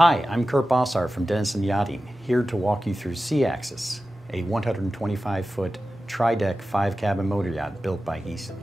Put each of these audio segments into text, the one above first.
Hi, I'm Kurt Bosshardt from Denison Yachting, here to walk you through Sea Axis, a 125-foot tri-deck five-cabin motor yacht built by Heesen.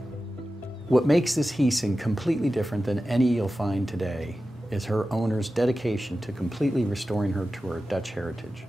What makes this Heesen completely different than any you'll find today is her owner's dedication to completely restoring her to her Dutch heritage.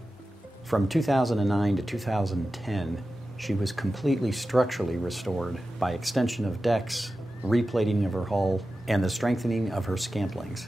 From 2009 to 2010, she was completely structurally restored by extension of decks, replating of her hull, and the strengthening of her scantlings.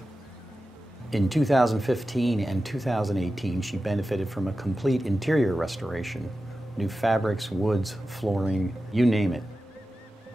In 2015 and 2018, she benefited from a complete interior restoration, new fabrics, woods, flooring, you name it.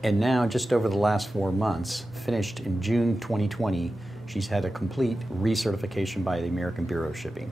And now, just over the last four months, finished in June 2020, she's had a complete recertification by the American Bureau of Shipping.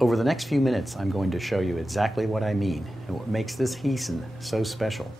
Over the next few minutes, I'm going to show you exactly what I mean and what makes this Heesen so special.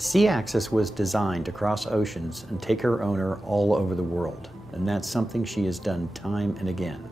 Sea Axis was designed to cross oceans and take her owner all over the world, and that's something she has done time and again.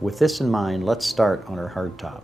With this in mind, let's start on her hardtop.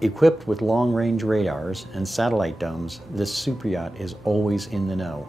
Equipped with long-range radars and satellite domes, this superyacht is always in the know.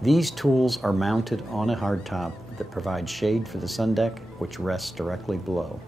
These tools are mounted on a hardtop that provides shade for the sun deck, which rests directly below.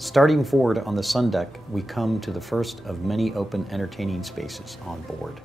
Starting forward on the sun deck, we come to the first of many open entertaining spaces on board.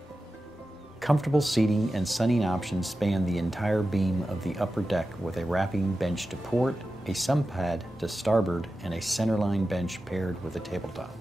Comfortable seating and sunning options span the entire beam of the upper deck with a wrapping bench to port, a sun pad to starboard, and a centerline bench paired with a tabletop.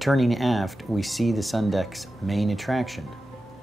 Turning aft, we see the sun deck's main attraction,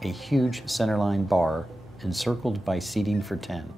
a huge centerline bar encircled by seating for 10.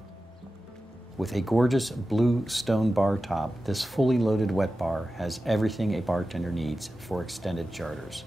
With a gorgeous blue stone bar top, this fully loaded wet bar has everything a bartender needs for extended charters.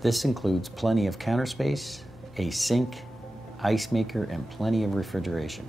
This includes plenty of counter space, a sink, ice maker, and plenty of refrigeration.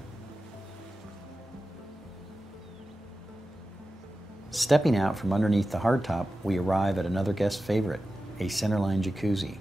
Stepping out from underneath the hardtop, we arrive at another guest favorite, a centerline jacuzzi.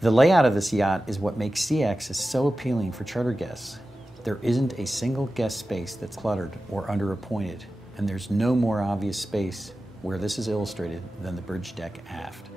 The layout of this yacht is what makes Axis so appealing for charter guests. There isn't a single guest space that's cluttered or underappointed, and there's no more obvious space where this is illustrated than the bridge deck aft.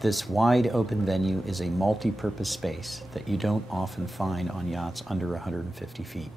This wide open venue is a multi-purpose space that you don't often find on yachts under 150 feet.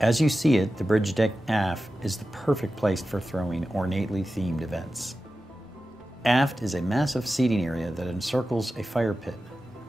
As you see it, the bridge deck aft is the perfect place for throwing ornately themed events. Aft is a massive seating area that encircles a fire pit,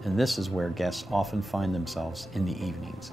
and this is where guests often find themselves in the evenings.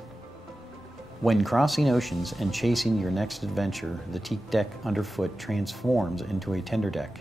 When crossing oceans and chasing your next adventure, the teak deck underfoot transforms into a tender deck.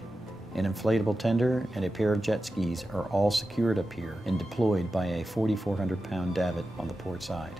An inflatable tender and a pair of jet skis are all secured up here and deployed by a 4,400 pound davit on the port side.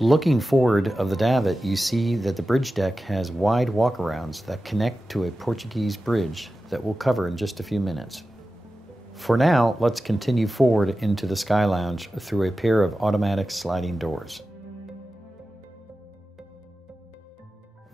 Looking forward of the davit, you see that the bridge deck has wide walkarounds that connect to a Portuguese bridge that we'll cover in just a few minutes. For now, let's continue forward into the Sky Lounge through a pair of automatic sliding doors.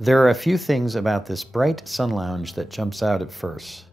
There are a few things about this bright sun lounge that jumps out at first,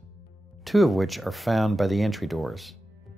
two of which are found by the entry doors.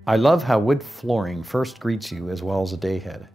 I love how wood flooring first greets you as well as a dayhead.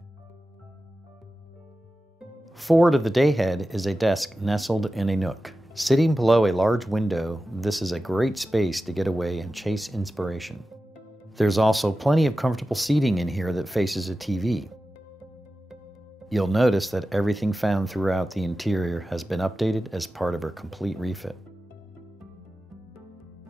Forward of the dayhead is a desk nestled in a nook. Sitting below a large window, this is a great space to get away and chase inspiration. There's also plenty of comfortable seating in here that faces a TV. You'll notice that everything found throughout the interior has been updated as part of our complete refit.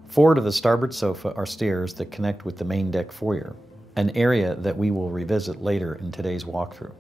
Forward of the starboard sofa are stairs that connect with the main deck foyer, an area that we will revisit later in today's walkthrough.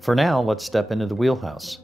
For now, let's step into the wheelhouse.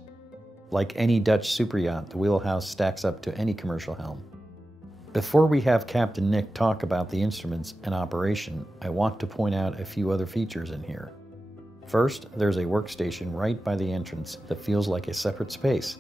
Like any Dutch super yacht, the wheelhouse stacks up to any commercial helm. Before we have Captain Nick talk about the instruments and operation, I want to point out a few other features in here. First, there's a workstation right by the entrance that feels like a separate space.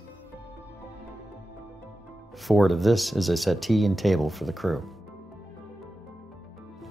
Forward of this is a settee and table for the crew.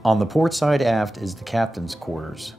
On the port side aft is the captain's quarters,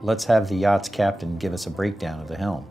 Let's have the yacht's captain give us a breakdown of the helm.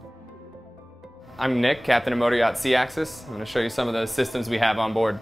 I'm Nick, captain of Motor Yacht Sea Axis. I'm going to show you some of the systems we have on board.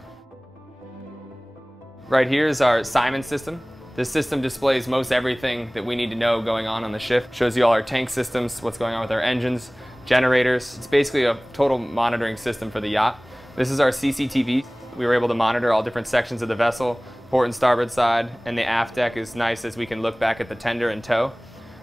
Right here is our Simon system. This system displays most everything that we need to know going on on the ship. Shows you all our tank systems, what's going on with our engines, generators. It's basically a total monitoring system for the yacht. This is our CCTV. We were able to monitor all different sections of the vessel, port and starboard side, and the aft deck is nice as we can look back at the tender and tow.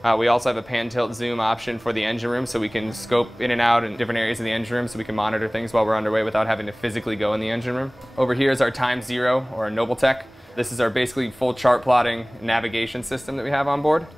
Uh, we also have a pan tilt zoom option for the engine room so we can scope in and out in different areas of the engine room so we can monitor things while we're underway without having to physically go in the engine room. Over here is our TimeZero or Nobeltec. This is our basically full chart plotting navigation system that we have on board.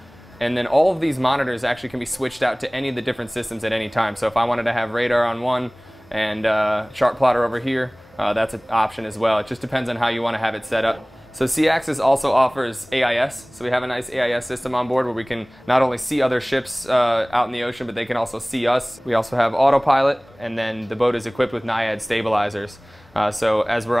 And then all of these monitors actually can be switched out to any of the different systems at any time. So if I wanted to have radar on one and uh, chart plotter over here, uh, that's an option as well. It just depends on how you want to have it set up. So SeaAxis also offers AIS. So we have a nice AIS system on board where we can not only see other ships uh, out in the ocean, but they can also see us. We also have autopilot, and then the boat is equipped with Naiad stabilizers. Uh, so as we're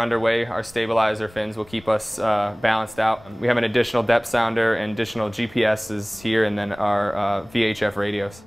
underway, our stabilizer fins will keep us uh, balanced out. We have an additional depth sounder and additional GPSs here, and then our uh, VHF radios.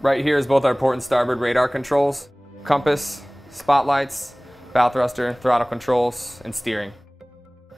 Right here is both our port and starboard radar controls, compass, spotlights, bow thruster, throttle controls, and steering.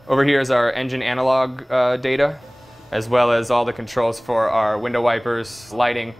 Over here is our engine analog uh, data, as well as all the controls for our window wipers, lighting.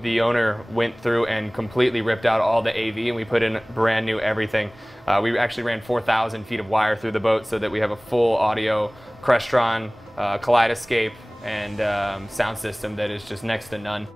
The owner went through and completely ripped out all the AV and we put in brand new everything. Uh, we actually ran 4,000 feet of wire through the boat so that we have a full audio Crestron, uh, Kaleidescape, and um, sound system that is just next to none.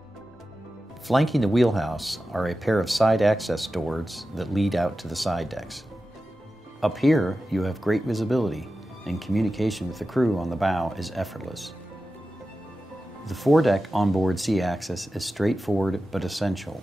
Flanking the wheelhouse are a pair of side access doors that lead out to the side decks. Up here, you have great visibility and communication with the crew on the bow is effortless. The foredeck onboard SeaAxis is straightforward but essential.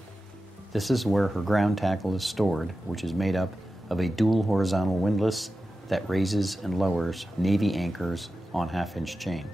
This is where her ground tackle is stored, which is made up of a dual horizontal windlass that raises and lowers Navy anchors on half-inch chain.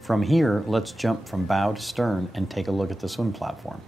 From here, let's jump from bow to stern and take a look at the swim platform.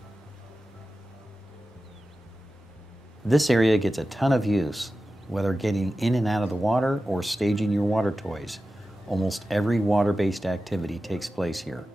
This area gets a ton of use whether getting in and out of the water or staging your water toys. Almost every water-based activity takes place here.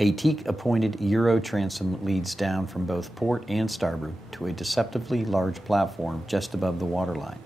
A teak-appointed Euro transom leads down from both port and starboard to a deceptively large platform just above the waterline.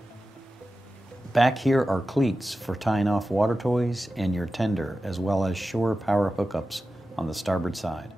Back here are cleats for tying off water toys and your tender, as well as shore power hookups on the starboard side.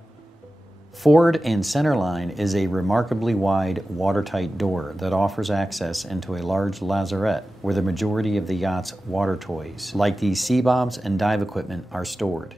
Forward and centerline is a remarkably wide, watertight door that offers access into a large lazarette where the majority of the yacht's water toys, like these sea bobs and dive equipment, are stored.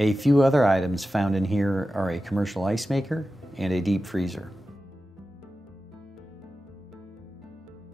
A few other items found in here are a commercial ice maker and a deep freezer.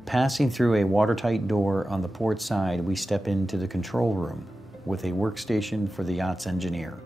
Passing through a watertight door on the port side, we step into the control room with a workstation for the yacht's engineer.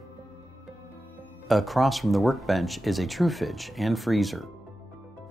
Across from the workbench is a TrueFidge and freezer.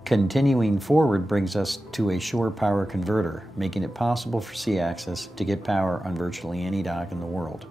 Continuing forward brings us to a shore power converter, making it possible for SeaAxis to get power on virtually any dock in the world.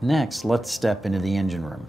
Next, let's step into the engine room.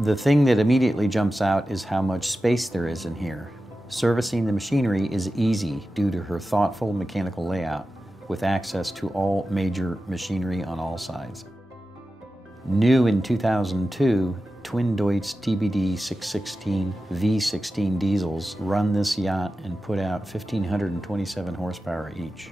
The thing that immediately jumps out is how much space there is in here. Servicing the machinery is easy due to her thoughtful mechanical layout with access to all major machinery on all sides. New in 2002, twin Deutz TBD 616 V16 diesels run this yacht and put out 1,527 horsepower each.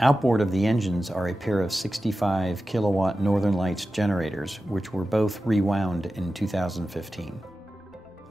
Outboard of the engines are a pair of 65 kilowatt Northern Lights generators, which were both rewound in 2015.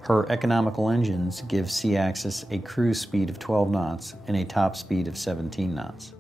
Her economical engines give Sea-Axis a cruise speed of 12 knots and a top speed of 17 knots.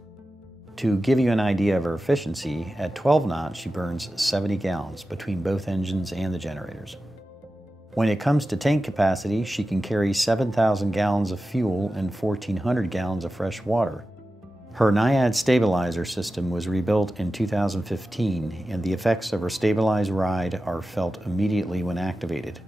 To give you an idea of her efficiency, at 12 knots she burns 70 gallons between both engines and the generators. When it comes to tank capacity, she can carry 7,000 gallons of fuel and 1,400 gallons of fresh water. Her Naiad stabilizer system was rebuilt in 2015, and the effects of her stabilized ride are felt immediately when activated.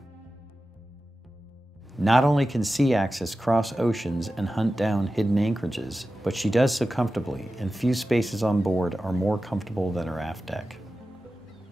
Not only can SeaAxis cross oceans and hunt down hidden anchorages, but she does so comfortably, and few spaces on board are more comfortable than her aft deck.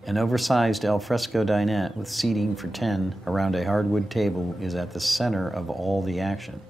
An oversized alfresco dinette with seating for 10 around a hardwood table is at the center of all the action.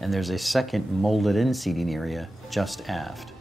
And there's a second molded-in seating area just aft.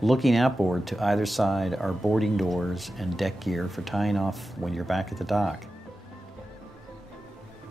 Looking outboard to either side are boarding doors and deck gear for tying off when you're back at the dock.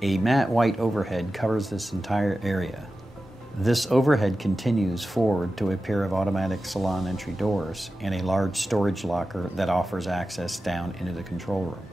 A matte white overhead covers this entire area. This overhead continues forward to a pair of automatic salon entry doors and a large storage locker that offers access down into the control room.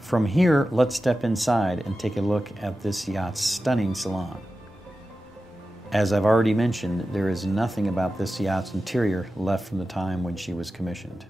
From here, let's step inside and take a look at this yacht's stunning salon. As I've already mentioned, there is nothing about this yacht's interior left from the time when she was commissioned.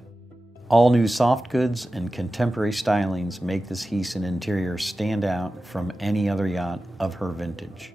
All new soft goods and contemporary stylings make this Heesen interior stand out from any other yacht of her vintage.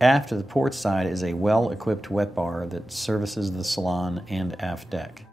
Aft of the port side is a well-equipped wet bar that services the salon and aft deck.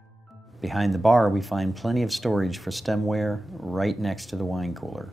Behind the bar, we find plenty of storage for stemware right next to the wine cooler.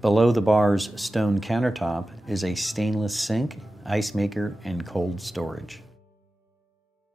Below the bar's stone countertop is a stainless sink ice maker, and cold storage.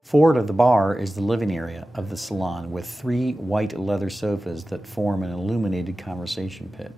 Forward of the bar is the living area of the salon with three white leather sofas that form an illuminated conversation pit.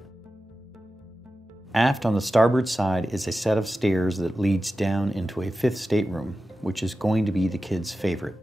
Aft on the starboard side is a set of stairs that leads down into a fifth stateroom, which is going to be the kids' favorite.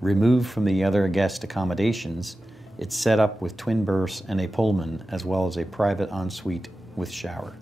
Removed from the other guest accommodations, it's set up with twin berths and a Pullman, as well as a private ensuite with shower.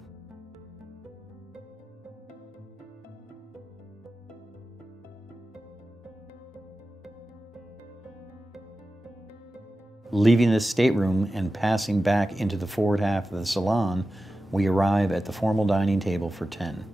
Leaving the stateroom and passing back into the forward half of the salon, we arrive at the formal dining table for 10.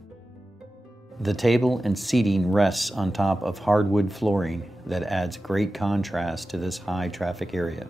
The table and seating rests on top of hardwood flooring that adds great contrast to this high traffic area.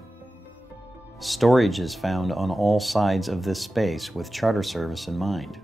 Storage is found on all sides of this space with charter service in mind.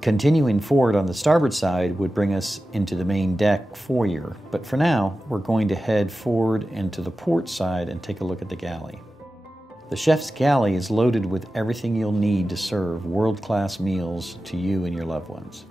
Continuing forward on the starboard side would bring us into the main deck foyer, but for now, we're going to head forward into the port side and take a look at the galley. The chef's galley is loaded with everything you'll need to serve world-class meals to you and your loved ones.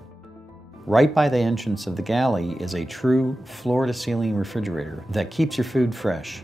Right by the entrance of the galley is a true floor-to-ceiling refrigerator that keeps your food fresh.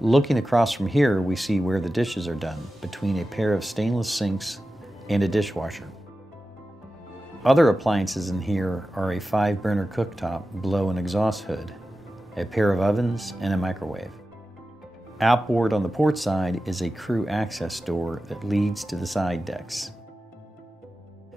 Looking across from here, we see where the dishes are done, between a pair of stainless sinks and a dishwasher. Other appliances in here are a five burner cooktop below an exhaust hood, a pair of ovens, and a microwave. Outboard on the port side is a crew access door that leads to the side decks.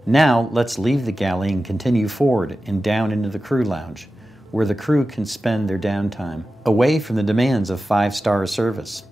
Now let's leave the galley and continue forward and down into the crew lounge, where the crew can spend their downtime, away from the demands of five-star service.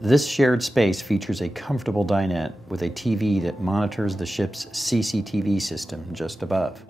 This shared space features a comfortable dinette with a TV that monitors the ship's CCTV system just above.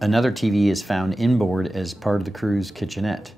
Another TV is found inboard as part of the crew's kitchenette.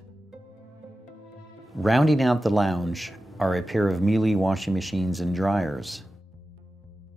Rounding out the lounge are a pair of Miele washing machines and dryers.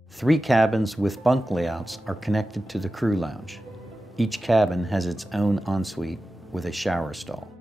Three cabins with bunk layouts are connected to the crew lounge. Each cabin has its own ensuite with a shower stall.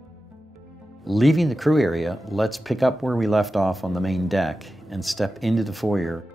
Leaving the crew area, let's pick up where we left off on the main deck and step into the foyer.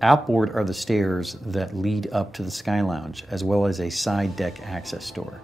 Outboard are the stairs that lead up to the Sky Lounge, as well as a side deck access door.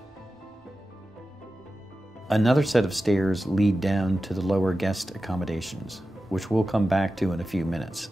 Another set of stairs lead down to the lower guest accommodations, which we'll come back to in a few minutes.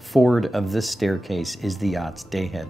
Forward of this staircase is the yacht's dayhead.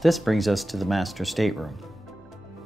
This brings us to the master stateroom.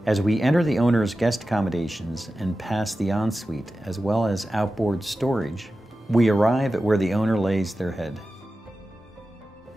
As we enter the owner's guest accommodations and pass the ensuite as well as outboard storage, we arrive at where the owner lays their head.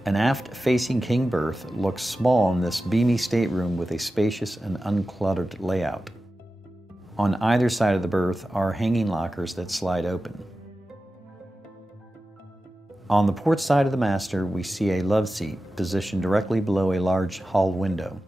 An aft-facing king berth looks small in this beamy stateroom with a spacious and uncluttered layout. On either side of the berth are hanging lockers that slide open. On the port side of the master, we see a love seat positioned directly below a large hall window.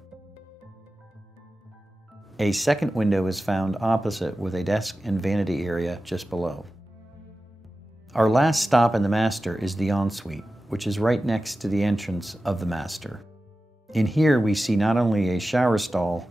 A second window is found opposite with a desk and vanity area just below. Our last stop in the master is the ensuite, which is right next to the entrance of the master. In here we see not only a shower stall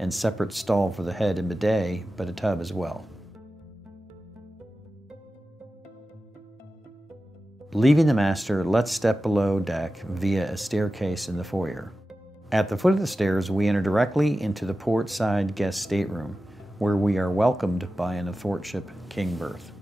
and separate stall for the head and bidet, but a tub as well. Leaving the master, let's step below deck via a staircase in the foyer. At the foot of the stairs, we enter directly into the port side guest stateroom, where we are welcomed by an athwartship king berth.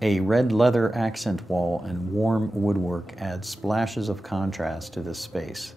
A red leather accent wall and warm woodwork add splashes of contrast to this space.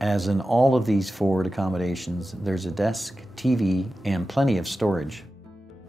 As in all of these forward accommodations, there's a desk, TV, and plenty of storage.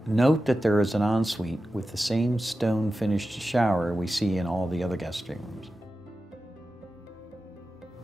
Note that there is an ensuite with the same stone finished shower we see in all the other guest rooms.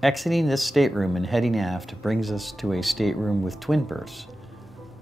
Exiting this stateroom and heading aft brings us to a stateroom with twin berths,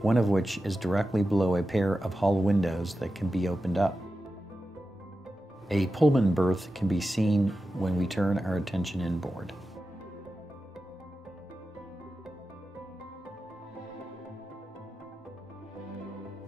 one of which is directly below a pair of hull windows that can be opened up. A Pullman berth can be seen when we turn our attention inboard.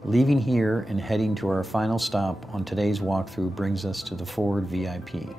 Leaving here and heading to our final stop on today's walkthrough brings us to the Forward VIP.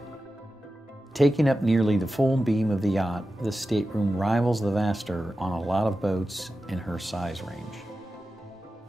Taking up nearly the full beam of the yacht, this stateroom rivals the master on a lot of boats in her size range.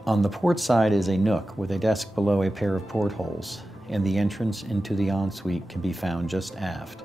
On the port side is a nook with a desk below a pair of portholes, and the entrance into the ensuite can be found just aft.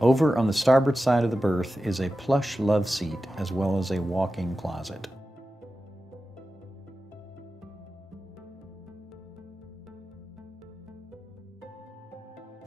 Over on the starboard side of the berth is a plush love seat as well as a walk-in closet.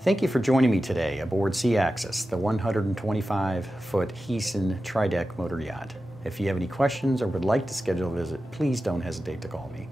Thank you for joining me today aboard Sea Axis, the 125-foot Heesen tri-deck motor yacht. If you have any questions or would like to schedule a visit, please don't hesitate to call me.